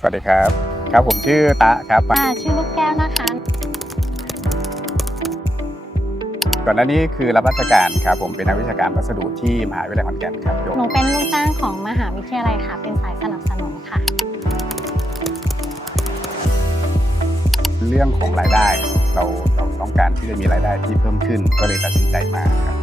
สวัสดีครับ ครับผมชื่อตะครับค่ะชื่อลูกแก้วนะคะ ก่อนหน้านี้คือรับราชการครับผมเป็นนักวิชาการวัสดุที่มหาวิทยาลัยขอนแก่นครับจบหนูเป็นลูกจ้างของมหาวิทยาลัยค่ะ เป็นสายสนับสนุนค่ะ เรื่องของรายได้เราเราต้องการที่จะมีรายได้ที่เพิ่มขึ้นก็เลยตัดสินใจมาครับ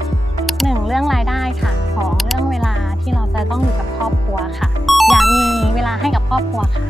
หนึ่งเรื่องรายได้ค่ะสองเรื่องเวลาที่เราจะต้องอยู่กับครอบครัวค่ะ รอบครัวค่ะ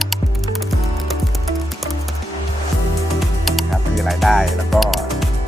ครับคือรายได้แล้วก็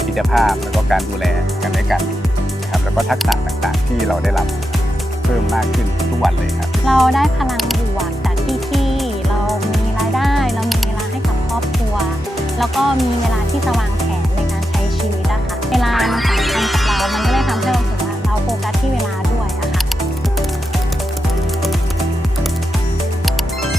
มิตรภาพแล้วก็การดูแลกันและกันครับแล้วก็ทักษะต่างๆ ที่เราได้รับเพิ่มมากขึ้นทุกวันเลยครับ เราได้พลังบวกจากที่ที่เรามีรายได้ เรามีเวลาให้กับครอบครัว แล้วก็มีเวลาที่จะวางแผน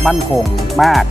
มั่นคงมาก